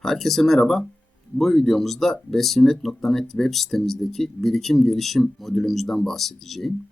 Herkese merhaba. Bu videomuzda besyonet.net web sitemizdeki birikim gelişim modülümüzden bahsedeceğim.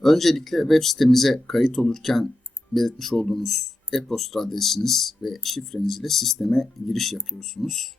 Öncelikle web sitemize kayıt olurken belirtmiş olduğunuz e-posta adresiniz ve şifreniz ile sisteme giriş yapıyorsunuz.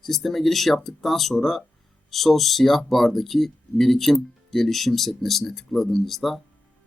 Sisteme giriş yaptıktan sonra sol siyah bardaki birikim gelişim sekmesine tıkladığınızda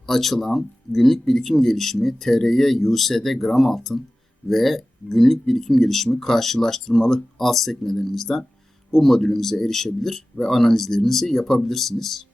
açılan günlük birikim gelişimi TRY USD gram altın ve günlük birikim gelişimi karşılaştırmalı alt sekmelerimizden bu modülümüze erişebilir ve analizlerinizi yapabilirsiniz.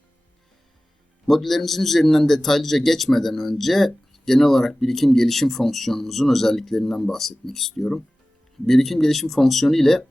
Modüllerimizin üzerinden detaylıca geçmeden önce genel olarak birikim gelişim fonksiyonumuzun özelliklerinden bahsetmek istiyorum. Birikim gelişim fonksiyonu ile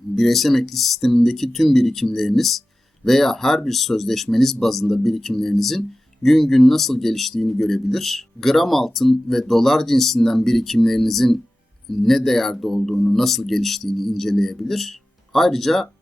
bireysel emekli sistemindeki tüm birikimleriniz veya her bir sözleşmeniz bazında birikimlerinizin gün gün nasıl geliştiğini görebilir. Gram altın ve dolar cinsinden birikimlerinizin ne değerde olduğunu, nasıl geliştiğini inceleyebilir. Ayrıca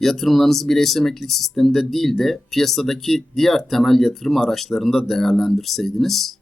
yatırımlarınızı bireysel emeklilik sisteminde değil de piyasadaki diğer temel yatırım araçlarında değerlendirseydiniz,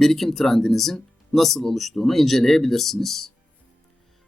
birikim trendinizin nasıl oluştuğunu inceleyebilirsiniz.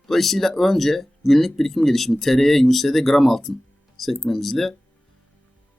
Dolayısıyla önce günlük birikim gelişimi TRY USD gram altın sekmemizle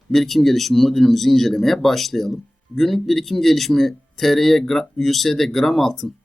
birikim gelişimi modülümüzü incelemeye başlayalım. Günlük birikim gelişimi TRY USD gram altın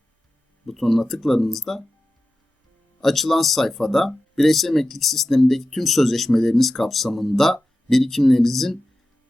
butonuna tıkladığınızda açılan sayfada bireysel emeklilik sistemindeki tüm sözleşmeleriniz kapsamında birikimlerinizin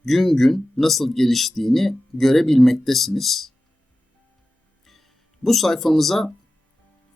gün gün nasıl geliştiğini görebilmektesiniz. Bu sayfamıza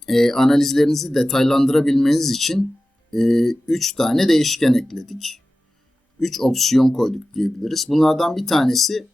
e, analizlerinizi detaylandırabilmeniz için 3 e, tane değişken ekledik. 3 opsiyon koyduk diyebiliriz. Bunlardan bir tanesi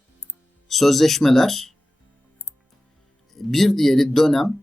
sözleşmeler, bir diğeri dönem,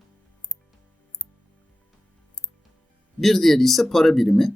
bir diğeri ise para birimi.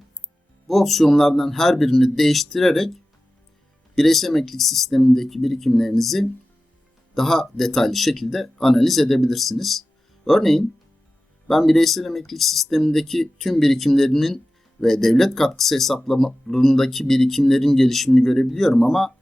Bu opsiyonlardan her birini değiştirerek bireysel emeklilik sistemindeki birikimlerinizi daha detaylı şekilde analiz edebilirsiniz. Örneğin ben bireysel emeklilik sistemindeki tüm birikimlerimin ve devlet katkısı hesaplamalarındaki birikimlerin gelişimini görebiliyorum ama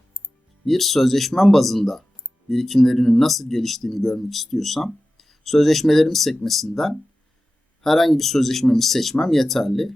bir sözleşmem bazında birikimlerinin nasıl geliştiğini görmek istiyorsam sözleşmelerim sekmesinden herhangi bir sözleşmemi seçmem yeterli.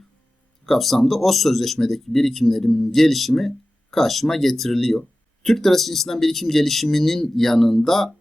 Bu kapsamda o sözleşmedeki birikimlerimin gelişimi karşıma getiriliyor. Türk lirası cinsinden birikim gelişiminin yanında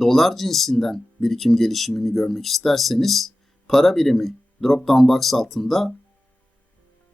dolar cinsinden birikim gelişimini görmek isterseniz para birimi drop down box altında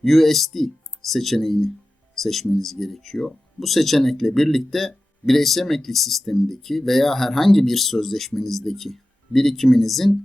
USD seçeneğini seçmeniz gerekiyor. Bu seçenekle birlikte bireysel emeklilik sistemindeki veya herhangi bir sözleşmenizdeki birikiminizin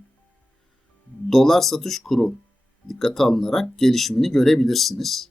dolar satış kuru dikkate alınarak gelişimini görebilirsiniz.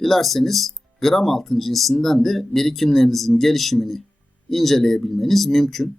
Dilerseniz gram altın cinsinden de birikimlerinizin gelişimini inceleyebilmeniz mümkün.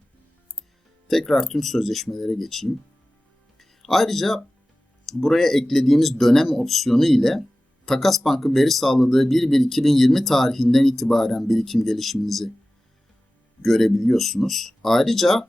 Tekrar tüm sözleşmelere geçeyim. Ayrıca buraya eklediğimiz dönem opsiyonu ile Takas Bank'ın veri sağladığı 1-1-2020 tarihinden itibaren birikim gelişiminizi görebiliyorsunuz. Ayrıca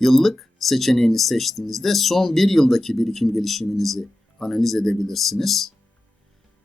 yıllık seçeneğini seçtiğinizde son bir yıldaki birikim gelişiminizi analiz edebilirsiniz.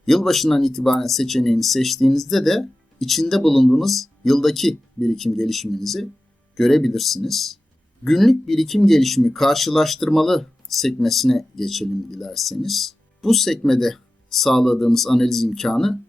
Yılbaşından itibaren seçeneğini seçtiğinizde de içinde bulunduğunuz yıldaki birikim gelişiminizi görebilirsiniz. Günlük birikim gelişimi karşılaştırmalı sekmesine geçelim dilerseniz. Bu sekmede sağladığımız analiz imkanı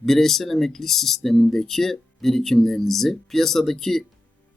bireysel emeklilik sistemindeki birikimlerinizi piyasadaki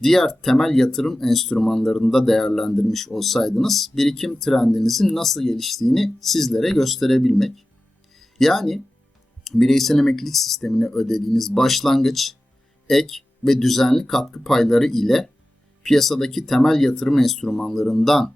diğer temel yatırım enstrümanlarında değerlendirmiş olsaydınız birikim trendinizin nasıl geliştiğini sizlere gösterebilmek. Yani bireysel emeklilik sistemine ödediğiniz başlangıç, ek ve düzenli katkı payları ile piyasadaki temel yatırım enstrümanlarından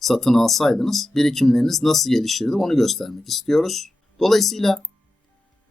satın alsaydınız birikimleriniz nasıl gelişirdi onu göstermek istiyoruz. Dolayısıyla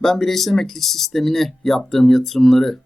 ben bireysel emeklilik sistemine yaptığım yatırımları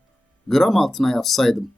gram altına yapsaydım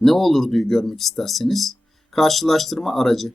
ne olurduyu görmek isterseniz karşılaştırma aracı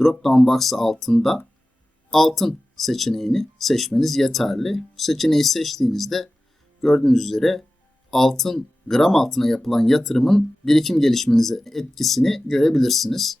drop down box altında altın seçeneğini seçmeniz yeterli. Bu seçeneği seçtiğinizde gördüğünüz üzere altın gram altına yapılan yatırımın birikim gelişiminize etkisini görebilirsiniz.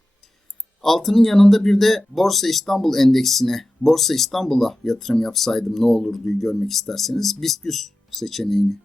Altının yanında bir de Borsa İstanbul endeksine, Borsa İstanbul'a yatırım yapsaydım ne olurdu görmek isterseniz BIST 100 seçeneğini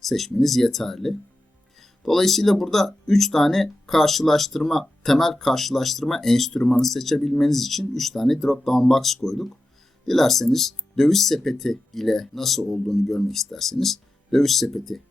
seçmeniz yeterli. Dolayısıyla burada 3 tane karşılaştırma, temel karşılaştırma enstrümanı seçebilmeniz için 3 tane drop down box koyduk. Dilerseniz döviz sepeti ile nasıl olduğunu görmek isterseniz döviz sepeti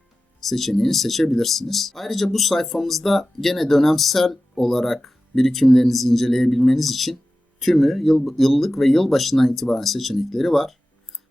seçeneğini seçebilirsiniz. Ayrıca bu sayfamızda gene dönemsel olarak birikimlerinizi inceleyebilmeniz için tümü yıl, yıllık ve yılbaşından itibaren seçenekleri var.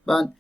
Ben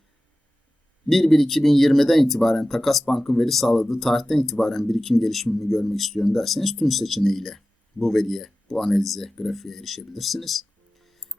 1-1-2020'den itibaren Takas Bank'ın veri sağladığı tarihten itibaren birikim gelişimini görmek istiyorum derseniz tüm seçeneğiyle bu veriye, bu analize, grafiğe erişebilirsiniz.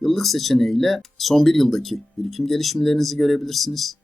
Yıllık seçeneğiyle son bir yıldaki birikim gelişimlerinizi görebilirsiniz.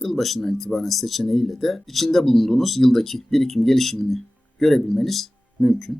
Yılbaşından itibaren seçeneğiyle de içinde bulunduğunuz yıldaki birikim gelişimini görebilmeniz mümkün.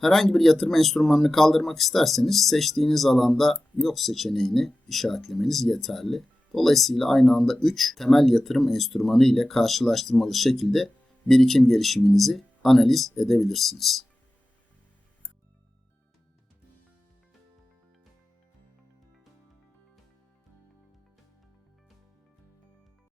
Herhangi bir yatırım enstrümanını kaldırmak isterseniz seçtiğiniz alanda yok seçeneğini işaretlemeniz yeterli. Dolayısıyla aynı anda 3 temel yatırım enstrümanı ile karşılaştırmalı şekilde birikim gelişiminizi analiz edebilirsiniz.